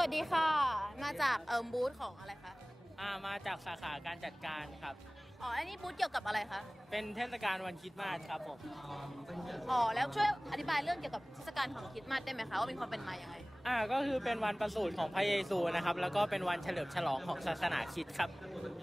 วัสดีค่ะ มาจากเอิมบูธของอะไรคะ อ่ามาจากสาขาการจัดการครับ อ๋อ อันนี้บูธเกี่ยวกับอะไรคะ เป็นเทศกาลวันคริดมาสครับผม อ๋อ แล้วช่วยอธิบายเรื่องเกี่ยวกับเทศกาลของคริดมาสได้ไหมคะว่ามีความเป็นมาอย่างไรอ่าก็คือเป็นวันประสูติของพระเยซูนะครับ แล้วก็เป็นวันเฉลิมฉลองของศาสนาคริสต์ครับ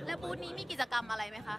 แล้วบูธนี้มีกิจกรรมอะไรไหมคะ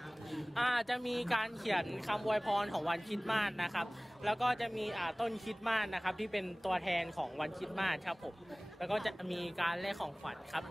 อ่าจะมีการเขียนคำอวยพรของวันคริดมาสนะครับ แล้วก็จะมีอ่าต้นคริดมาสนะครับที่เป็นตัวแทนของวันคริดมาสครับผม แล้วก็จะมีการแลกของขวัญครับ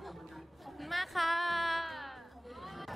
ขอบคุณมากค่ะ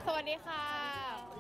สวัสดีค่ะ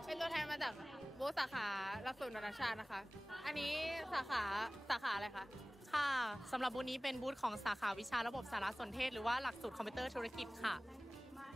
เป็นตัวแทนมาจากบูธสาขาหลักสูตรนานาชาตินะคะ อันนี้สาขาสาขาอะไรคะ ค่ะสำหรับบูธนี้เป็นบูธของสาขาวิชาระบบสารสนเทศ หรือว่าหลักสูตรคอมพิวเตอร์ธุรกิจค่ะ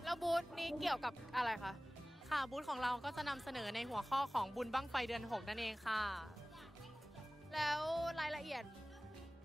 แล้วบูธนี้เกี่ยวกับอะไรคะ ค่ะบูธของเราก็จะนำเสนอในหัวข้อของบุญบั้งไฟเดือน 6 นั่นเองค่ะ แล้วรายละเอียด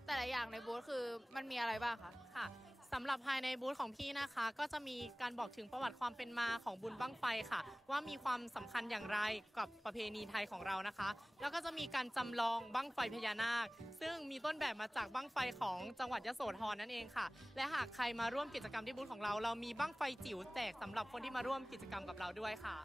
แต่ละอย่างในบูธคือมันมีอะไรบ้างคะค่ะสำหรับภายในบูธของพี่นะคะ ก็จะมีการบอกถึงประวัติความเป็นมาของบุญบั้งไฟค่ะ ว่ามีความสำคัญอย่างไรกับประเพณีไทยของเรานะคะ แล้วก็จะมีการจำลองบั้งไฟพญานาค ซึ่งมีต้นแบบมาจากบั้งไฟของจังหวัดยโสธรนั่นเองค่ะ และหากใครมาร่วมกิจกรรมที่บูธของเรา เรามีบั้งไฟจิ๋วแจกสำหรับคนที่มาร่วมกิจกรรมกับเราด้วยค่ะ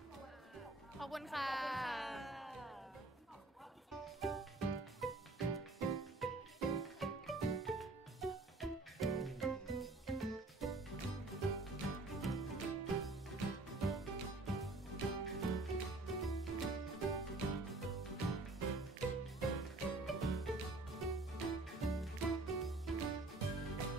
ขอบคุณค่ะ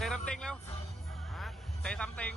say something แล้ว say something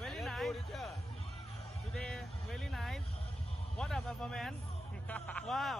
Very nice Today very nice What a performance Wow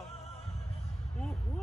อู้หู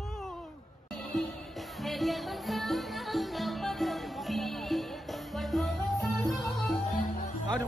how do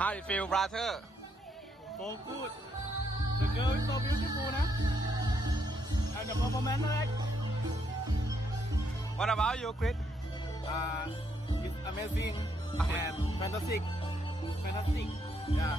how you feel brother So good The girl is so beautiful นะ And the performance right what about you Chris uh, it's amazing and fantastic. Fantastic. Yeah.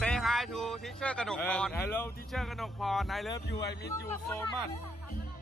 say hi to teacher กนกพร hello, teacher Kanokpon. I love you. I miss you so much.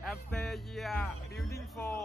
I'm stay here building for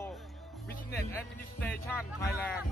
business administration Thailand.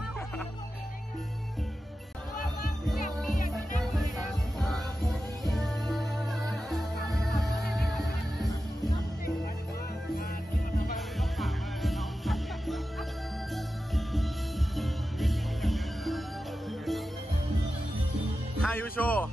how you show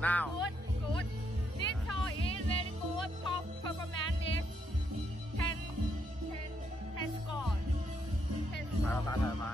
now good good this show is very good Perf- performance is 10 10 10 score 10 มา score มาถ่ายมา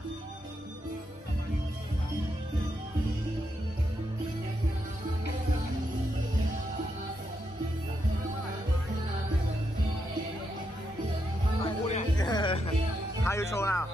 how you show now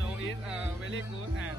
show is uh, very good and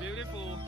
beautiful.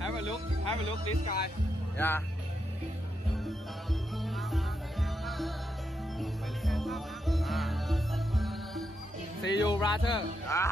Have a look. Have a look. This guy. yeah See you, brother. อ่า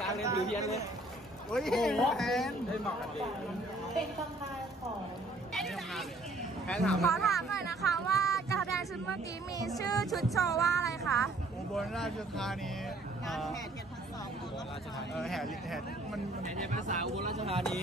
การเรียนถือเทียนเลย โอ้โหแพนได้เหมาะกันดีขอถามหน่อยนะคะว่าการแสดงชุดเมื่อกี้มีชื่อชุดโชว์ว่าอะไรคะอุบลราชธานีงานแห่เทียนพรรษาอุบลราชธานีเออแห่แห่มันมันแห่เทียนภาษาอุบลราชธานี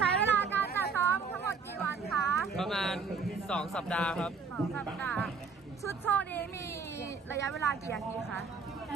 ใช้เวลาการจัดซ้อมทั้งหมดกี่วันคะ ประมาณ 2 สัปดาห์ครับสองสัปดาห์ชุดโชว์นี้มีระยะเวลากี่นาทีคะ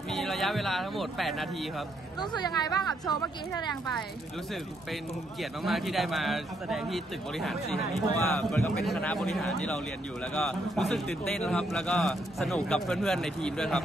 มีระยะเวลาทั้งหมด 8 นาทีครับ รู้สึกยังไงบ้างกับโชว์เมื่อกี้ที่แสดงไป รู้สึกเป็นเกียรติมากๆที่ได้มาแสดงที่ตึกบริหารสีแห่งนี้เพราะว่ามันก็เป็นคณะบริหารที่เราเรียนอยู่ แล้วก็รู้สึกตื่นเต้นครับ แล้วก็สนุกกับเพื่อนๆในทีมด้วยครับ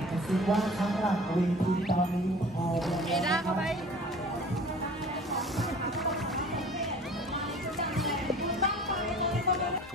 เอด้าเข้าไป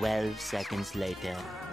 12 seconds later.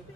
Wih.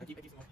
Kaki, kaki semua.